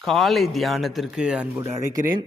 காலை தியானத்திற்கு அன்போடு அழைக்கிறேன்.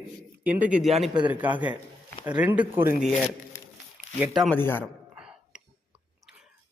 இன்றைக்கு தியானிப்பதற்காக ரெண்டு குருந்தியர் எட்டாம் அதிகாரம்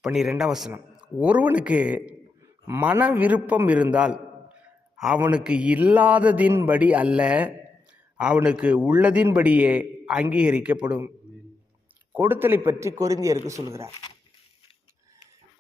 பன்னிரெண்டாம் வசனம். ஒருவனுக்கு மன விருப்பம் இருந்தால் அவனுக்கு இல்லாததின்படி அல்ல அவனுக்கு உள்ளதின்படியே அங்கீகரிக்கப்படும். கொடுத்தலை பற்றி கொரிந்தியருக்கு சொல்கிறார்.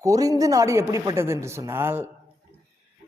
கொரிந்து நாடு எப்படிப்பட்டது என்று சொன்னால்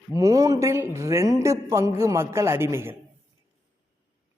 மூன்றில் ரெண்டு பங்கு மக்கள் அடிமைகள்.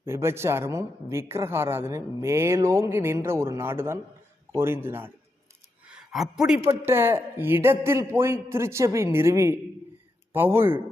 விபச்சாரமும் விக்கிரகாராதனும் மேலோங்கி நின்ற ஒரு நாடுதான் கொரிந்து நாடு. அப்படிப்பட்ட இடத்தில் போய் திருச்சபை நிறுவி பவுல்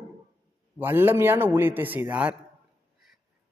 வல்லமையான ஊழியத்தை செய்தார்.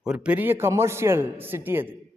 ஒரு பெரிய கமர்ஷியல் சிட்டி அது.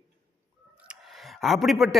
அப்படிப்பட்ட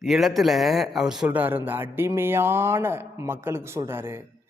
இடத்துல அவர் சொல்கிறார் அந்த அடிமையான மக்களுக்கு சொல்கிறாரு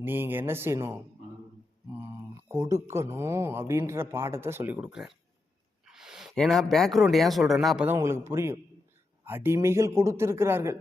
நீங்கள் என்ன செய்யணும்? கொடுக்கணும் அப்படின்ற பாடத்தை சொல்லி கொடுக்குறாரு. ஏன்னா பேக்ரவுண்ட் ஏன் சொல்கிறேன்னா அப்போ தான் உங்களுக்கு புரியும். அடிமைகள் கொடுத்துருக்கிறார்கள்.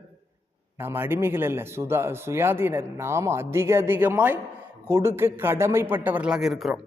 நாம் அடிமைகள் அல்ல. சுதா சுயாதீனர். நாம் அதிக அதிகமாய் கொடுக்க கடமைப்பட்டவர்களாக இருக்கிறோம்.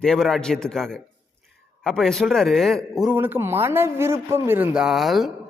தேவராஜ்யத்துக்காக. அப்போ சொல்கிறாரு ஒருவனுக்கு மன விருப்பம் இருந்தால்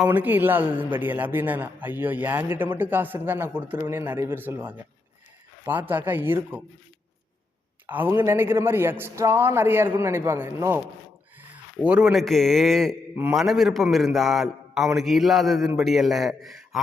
அவனுக்கு இல்லாததுபடியல் அப்படின்னா ஐயோ என்கிட்ட மட்டும் காசு இருந்தால் நான் கொடுத்துருவேனே நிறைய பேர் சொல்லுவாங்க. பார்த்தாக்கா இருக்கும். அவங்க நினைக்கிற மாதிரி எக்ஸ்ட்ரா நிறையா இருக்குன்னு நினைப்பாங்க. இன்னும் ஒருவனுக்கு மன விருப்பம் இருந்தால் அவனுக்கு இல்லாததின்படி அல்ல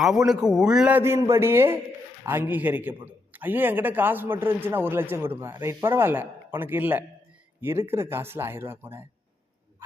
அவனுக்கு உள்ளதின்படியே அங்கீகரிக்கப்படும். ஐயோ என்கிட்ட காசு மட்டும் இருந்துச்சுன்னா ஒரு லட்சம் கொடுப்பேன். ரைட் பரவாயில்ல. உனக்கு இல்லை. இருக்கிற காசில் ஆயிரம் ரூபா கூட.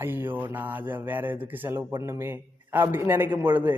ஐயோ நான் அதை வேற எதுக்கு செலவு பண்ணுமே? அப்படின்னு நினைக்கும் பொழுது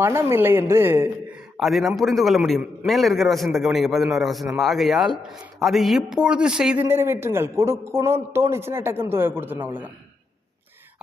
மனம் இல்லை என்று அதை நாம் புரிந்து கொள்ள முடியும். மேலே இருக்கிற வசனத்தை கவனிங்க பதினோரு வசனம். ஆகையால் அதை இப்பொழுது செய்து நிறைவேற்றுங்கள். கொடுக்கணும்னு தோணுச்சுன்னா டக்குன்னு தொகை கொடுத்துடணும் அவ்வளோதான்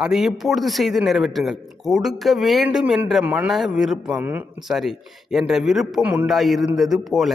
அதை இப்பொழுது செய்து நிறைவேற்றுங்கள். கொடுக்க வேண்டும் என்ற மன விருப்பம் சாரி என்ற விருப்பம் உண்டாயிருந்தது போல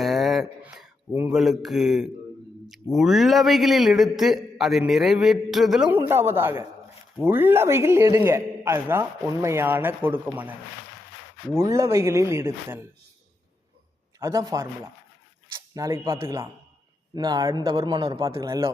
உங்களுக்கு உள்ளவைகளில் எடுத்து அதை நிறைவேற்றுதலும் உண்டாவதாக. உள்ளவைகள் எடுங்க. அதுதான் உண்மையான கொடுக்க மனம் உள்ளவைகளில் எடுத்தல். அதுதான் ஃபார்முலா நாளைக்கு பார்த்துக்கலாம். இன்னும் அந்த வருமானம் ஒரு பார்த்துக்கலாம். எல்லோ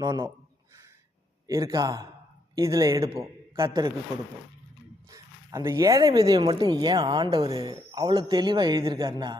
நோ நோ இருக்கா? இதில் எடுப்போம். கத்தருக்கு கொடுப்போம். அந்த ஏழை விதையை மட்டும் ஏன் ஆண்டவர் அவ்வளோ தெளிவாக எழுதியிருக்காருன்னா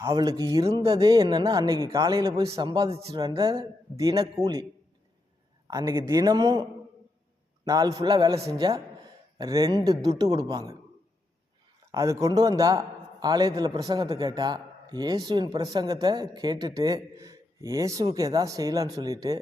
அவளுக்கு இருந்ததே என்னன்னா அன்னைக்கு காலையில் போய் சம்பாதிச்சுட்டு வந்த தினக்கூலி. அன்னைக்கு தினமும் நாள் ஃபுல்லாக வேலை செஞ்சால் ரெண்டு துட்டு கொடுப்பாங்க. அது கொண்டு வந்தால் ஆலயத்தில் பிரசங்கத்தை கேட்டால் இயேசுவின் பிரசங்கத்தை கேட்டுட்டு இயேசுவுக்கு எதாவது செய்யலான்னு சொல்லிட்டு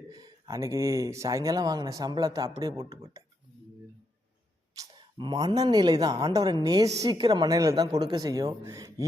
அன்றைக்கி சாயங்காலம் வாங்கின சம்பளத்தை அப்படியே போட்டு போட்டேன். மனநிலை தான் ஆண்டவரை நேசிக்கிற மனநிலை தான் கொடுக்க செய்யும்.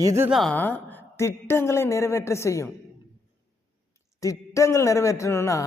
இதுதான் திட்டங்களை நிறைவேற்ற செய்யும். திட்டங்கள் நிறைவேற்றணும்னா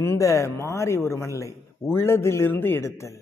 இந்த மாதிரி ஒரு மனநிலை. உள்ளதிலிருந்து எடுத்தல்.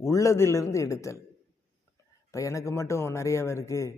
உள்ளதிலிருந்து எடுத்தல். இப்போ எனக்கு மட்டும் நிறையவே இருக்குது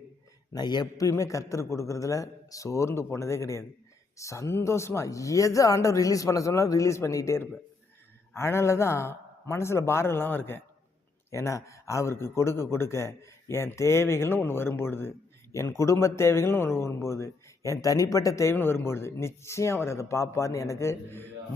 நான் எப்பயுமே கற்றுக் கொடுக்குறதுல சோர்ந்து போனதே கிடையாது. சந்தோஷமாக எதை ஆண்டவர் ரிலீஸ் பண்ண சொன்னாலும் ரிலீஸ் பண்ணிக்கிட்டே இருப்பேன். அதனால தான் மனசில் பாரம் இல்லாமல் இருக்கேன். ஏன்னா அவருக்கு கொடுக்க கொடுக்க என் தேவைகள்னு ஒன்று வரும்பொழுது என் குடும்ப தேவைகள்னு ஒன்று வரும்போது என் தனிப்பட்ட தேவைன்னு வரும்பொழுது நிச்சயம் அவர் அதை பார்ப்பார்னு எனக்கு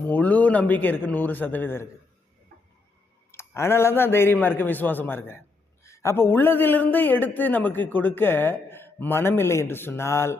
முழு நம்பிக்கை இருக்குது நூறு சதவீதம் இருக்குது அதனால தான் தைரியமாக இருக்கேன் விசுவாசமாக இருக்கேன். அப்போ உள்ளதிலிருந்து எடுத்து நமக்கு கொடுக்க மனமில்லை என்று சொன்னால்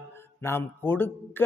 நாம் கொடுக்க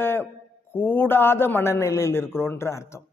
கூடாத மனநிலையில் இருக்கிறோன்ற அர்த்தம்.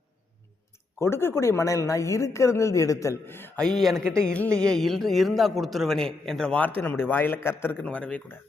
கொடுக்கக்கூடிய மனநிலைனா இருக்கிறதிலிருந்து எடுத்தல். ஐயோ என்கிட்ட இல்லையே இல் இருந்தால் கொடுத்துருவனே என்ற வார்த்தை நம்முடைய வாயில் கத்தருக்குன்னு வரவே கூடாது.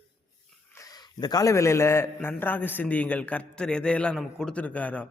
இந்த கால வேளையில் நன்றாக சிந்தியுங்கள். கர்த்தர் எதையெல்லாம் நமக்கு கொடுத்துருக்காரோ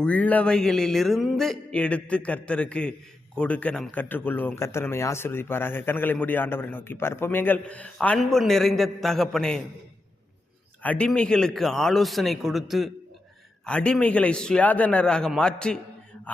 உள்ளவைகளிலிருந்து எடுத்து கர்த்தருக்கு கொடுக்க நாம் கற்றுக்கொள்வோம். கர்த்தர் நம்மை ஆசீர்வதிப்பாராக. கண்களை மூடி ஆண்டவரை நோக்கி பார்ப்போம். எங்கள் அன்பு நிறைந்த தகப்பனே அடிமைகளுக்கு ஆலோசனை கொடுத்து அடிமைகளை சுயாதனராக மாற்றி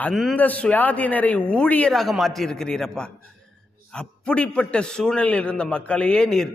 அந்த சுயாதீனரை ஊழியராக மாற்றி இருக்கிறீரப்பா அப்படிப்பட்ட சூழ்நிலையில் இருந்த மக்களையே நீர்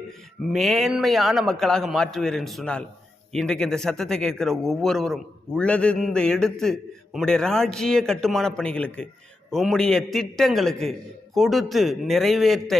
மேன்மையான மக்களாக மாற்றுவீர் என்று சொன்னால் இன்றைக்கு இந்த சத்தத்தை கேட்கிற ஒவ்வொருவரும் உள்ளதிருந்து எடுத்து உம்முடைய ராஜ்ய கட்டுமான பணிகளுக்கு உம்முடைய திட்டங்களுக்கு கொடுத்து நிறைவேற்ற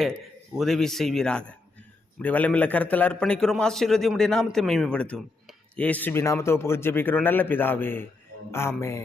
உதவி செய்வீராக. உடைய வல்லமில்ல கருத்தில் அர்ப்பணிக்கிறோம் ஆசீர்வதி உடைய நாமத்தை மேம்படுத்தும் இயேசுபி நாமத்தை ஒப்புக்கு ஜெபிக்கிறோம். நல்ல பிதாவே ஆமே